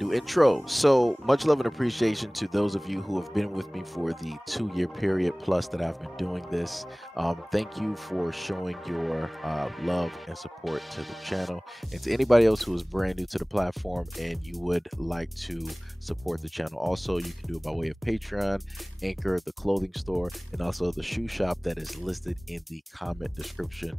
new intro. So much love and appreciation to those of you who have been with me for the two year period plus that I've been doing this. Um, thank you for showing your uh, love and support to the channel. And to anybody else who is brand new to the platform and you would like to support the channel, also you can do it by way of Patreon, Anchor, the clothing store, and also the shoe shop that is listed in the comment description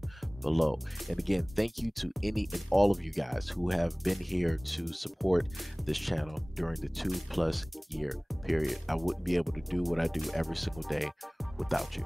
below. And again, thank you to any and all of you guys who have been here to support this channel during the two plus year period. I wouldn't be able to do what I do every single day without you.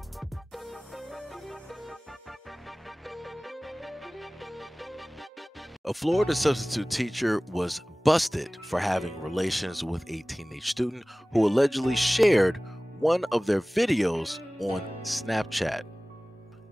A Florida substitute teacher was busted for having relations with a teenage student who allegedly shared one of their videos on Snapchat.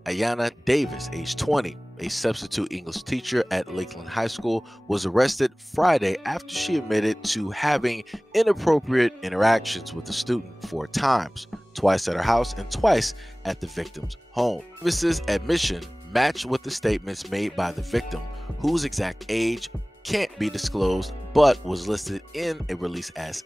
Ayana Davis, age 20, a substitute English teacher at Lakeland High School, was arrested Friday after she admitted to having inappropriate interactions with the student four times, twice at her house and twice at the victim's home. Davis's admission matched with the statements made by the victim, whose exact age can't be disclosed but was listed in a release as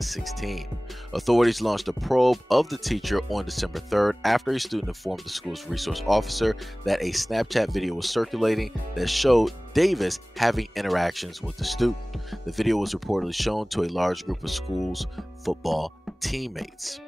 16. Authorities launched a probe of the teacher on December 3rd after a student informed the school's resource officer that a Snapchat video was circulating that showed Davis having interactions with the student. The video was reportedly shown to a large group of school's football teammates.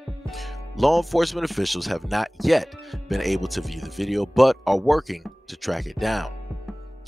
Law enforcement officials have not yet been able to view the video but are working to track it down.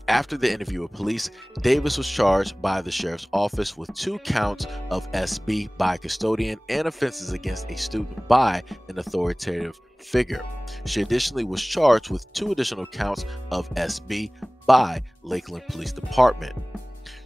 After the interview with police, Davis was charged by the sheriff's office with two counts of SB by custodian and offenses against a student by an authoritative figure. She additionally was charged with two additional counts of SB by Lakeland Police Department.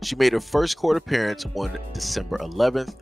She made her first court appearance on December 11th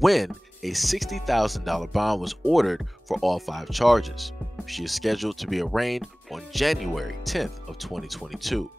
when a $60,000 bond was ordered for all five charges. She is scheduled to be arraigned on January 10th of 2022.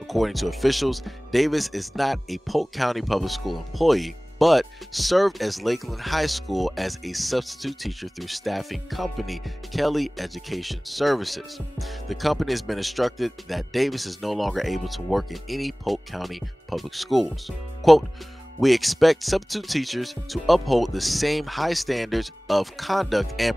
According to officials, Davis is not a Polk County Public School employee, but served as Lakeland High School as a substitute teacher through staffing company Kelly Education Services. The company has been instructed that Davis is no longer able to work in any Polk County public schools. Quote, we expect substitute teachers to uphold the same high standards of conduct and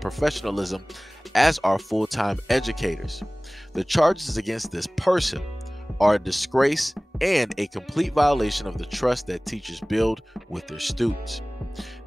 professionalism as our full time educators. The charges against this person are a disgrace and a complete violation of the trust that teachers build with their students.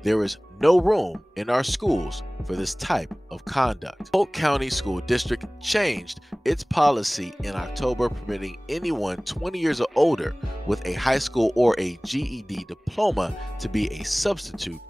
There is no room in our schools for this type of conduct. Polk County School District changed its policy in October permitting anyone 20 years or older with a high school or a GED diploma to be a substitute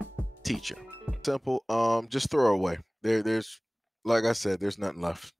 teacher. Simple, um just throw away. There there's like I said, there's nothing left.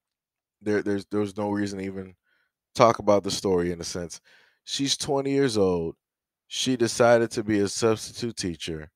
There there's there's no reason even talk about the story in a sense. She's 20 years old. She decided to be a substitute teacher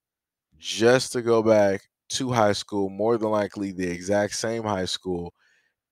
just to go back to high school, more than likely the exact same high school,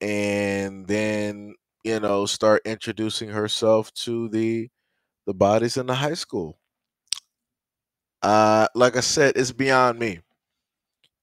and then, you know, start introducing herself to the the bodies in the high school. Uh like I said, it's beyond me.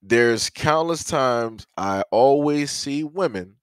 There's countless times I always see women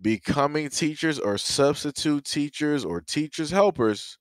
becoming teachers or substitute teachers or teachers helpers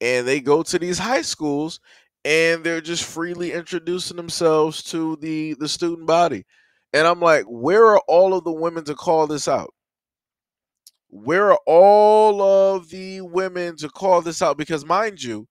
and they go to these high schools and they're just freely introducing themselves to the the student body. And i'm like where are all of the women to call this out? Where are all of the women to call this out? Because mind you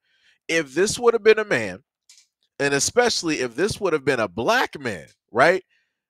if this would have been a man and especially if this would have been a black man right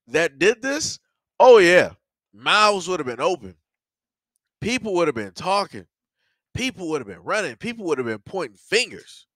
that did this oh yeah mouths would have been open. People would have been talking. People would have been running. People would have been pointing fingers.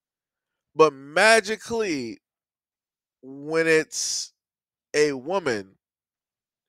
But magically, when it's a woman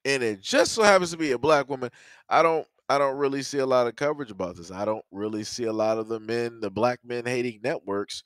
and it just so happens to be a black woman, I don't I don't really see a lot of coverage about this. I don't really see a lot of the men, the black men hating networks,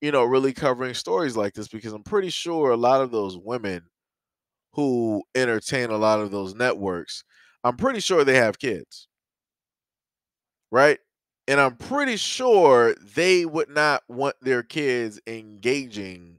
you know, really covering stories like this because I'm pretty sure a lot of those women who entertain a lot of those networks I'm pretty sure they have kids. Right? And I'm pretty sure they would not want their kids engaging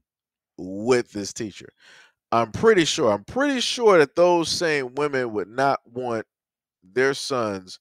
with this teacher. I'm pretty sure. I'm pretty sure that those same women would not want their sons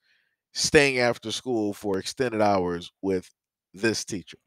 staying after school for extended hours with this teacher.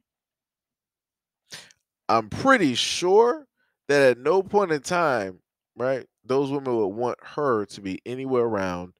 I'm pretty sure that at no point in time, right, those women would want her to be anywhere around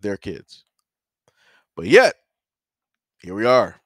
their kids. But yet, here we are.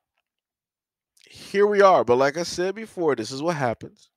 Here we are. But like I said before, this is what happens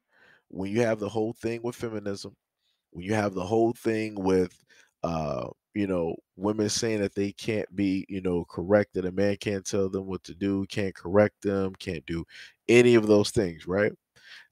when you have the whole thing with feminism, when you have the whole thing with uh, you know, women saying that they can't be, you know, corrected. A man can't tell them what to do, can't correct them, can't do any of those things, right?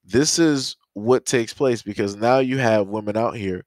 This is what takes place because now you have women out here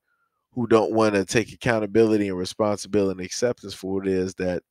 who don't want to take accountability and responsibility and acceptance for what it is that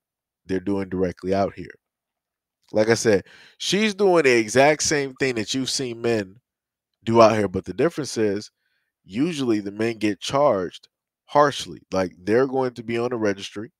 they're doing directly out here. Like I said, she's doing the exact same thing that you've seen men do out here, but the difference is usually the men get charged harshly. Like they're going to be on the registry.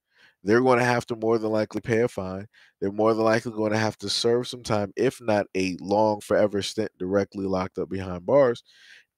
They're going to have to more than likely pay a fine. They're more than likely going to have to serve some time, if not a long forever stint directly locked up behind bars.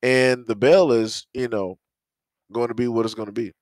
And the bail is, you know, going to be what it's going to be.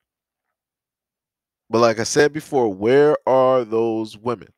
But like I said before, where are those women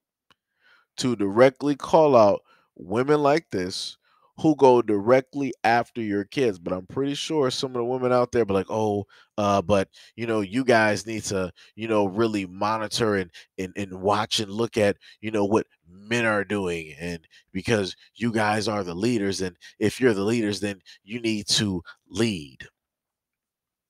to directly call out women like this who go directly after your kids. But I'm pretty sure some of the women out there be like, oh, uh, but you know, you guys need to, you know, really monitor and and, and watch and look at, you know, what men are doing. And because you guys are the leaders, and if you're the leaders, then you need to lead.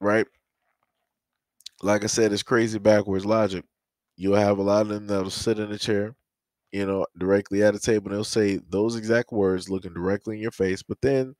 Right? Like I said, it's crazy backwards logic. You'll have a lot of them that'll sit in a chair you know, directly at a table and they'll say those exact words looking directly in your face. But then,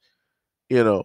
you know,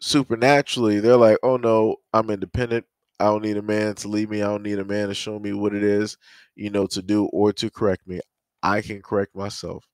supernaturally, they're like, oh no, I'm independent. I don't need a man to lead me. I don't need a man to show me what it is, you know, to do or to correct me. I can correct myself.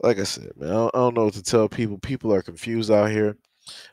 Like I said, man, I don't, I don't know what to tell people. People are confused out here.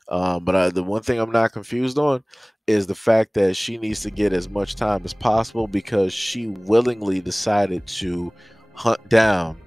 Um, but I, the one thing I'm not confused on is the fact that she needs to get as much time as possible because she willingly decided to hunt down,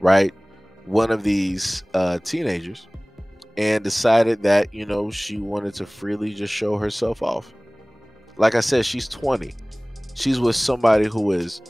right, one of these uh, teenagers and decided that, you know, she wanted to freely just show herself off. Like I said, she's 20. She's with somebody who is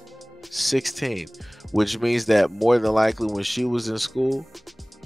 16, which means that more than likely when she was in school,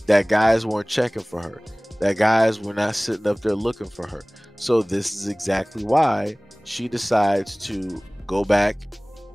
that guys weren't checking for her that guys were not sitting up there looking for her. So this is exactly why she decides to go back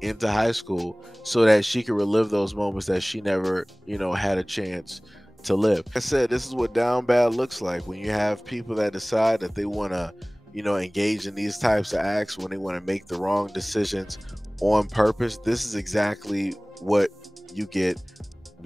into high school so that she can relive those moments that she never, you know, had a chance to live. I said this is what down bad looks like when you have people that decide that they want to, you know, engage in these types of acts when they want to make the wrong decisions on purpose. This is exactly what you get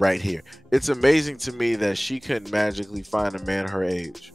right here. It's amazing to me that she couldn't magically find a man her age.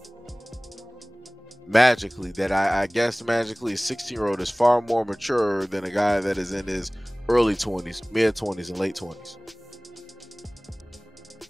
Magically, that I, I guess magically a 16 year old is far more mature than a guy that is in his early 20s, mid 20s, and late 20s.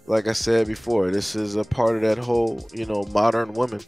Like I said before, this is a part of that whole, you know, modern woman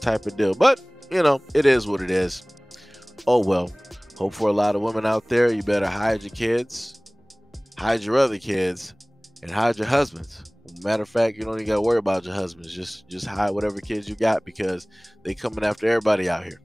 type of deal. But, you know, it is what it is. Oh well. Hope for a lot of women out there, you better hide your kids, hide your other kids, and hide your husbands. Matter of fact, you don't even got to worry about your husbands. Just just hide whatever kids you got because they coming after everybody out here.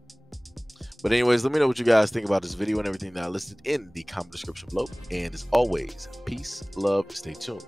But anyways, let me know what you guys think about this video and everything that I listed in the comment description below. And as always, peace, love, stay tuned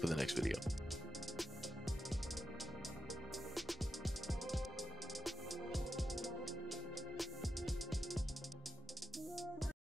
for the next video.